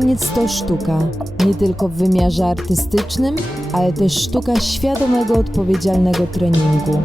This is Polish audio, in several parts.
Taniec to sztuka, nie tylko w wymiarze artystycznym, ale też sztuka świadomego, odpowiedzialnego treningu.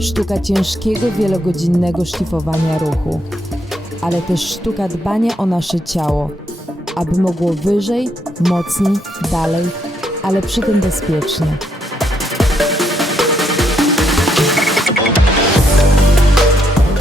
Sztuka ciężkiego, wielogodzinnego szlifowania ruchu, ale też sztuka dbania o nasze ciało, aby mogło wyżej, mocniej, dalej, ale przy tym bezpiecznie.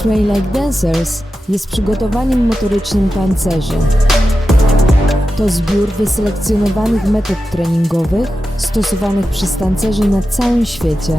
Train Like Dancers jest przygotowaniem motorycznym tancerzy. To zbiór wyselekcjonowanych metod treningowych stosowanych przez tancerzy na całym świecie.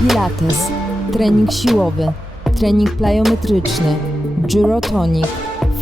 Pilates, trening siłowy, trening plyometryczny, gyrotonic,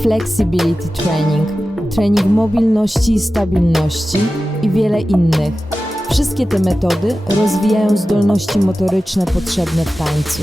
flexibility training, trening mobilności i stabilności i wiele innych. Wszystkie te metody rozwijają zdolności motoryczne potrzebne w tańcu.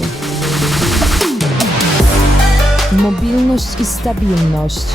Mobilność i stabilność.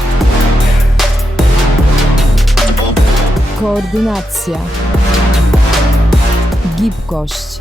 Koordynacja. Gibkość.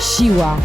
Siła.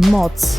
Moc.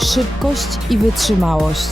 Szybkość i wytrzymałość.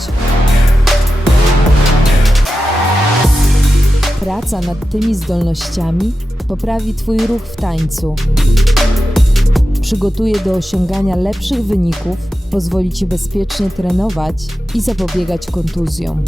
Praca nad tymi zdolnościami poprawi Twój ruch w tańcu. Przygotuje do osiągania lepszych wyników, pozwoli Ci bezpiecznie trenować i zapobiegać kontuzjom.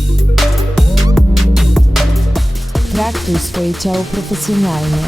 Traktuj swoje ciało profesjonalnie.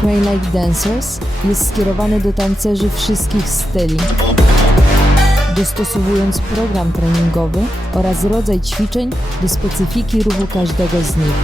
Train Like Dancers jest skierowany do tancerzy wszystkich styli, dostosowując program treningowy oraz rodzaj ćwiczeń do specyfiki ruchu każdego z nich.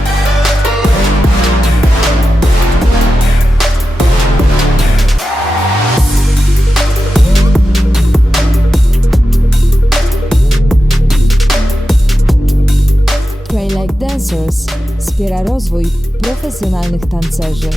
Train Like Dancers wspiera rozwój profesjonalnych tancerzy.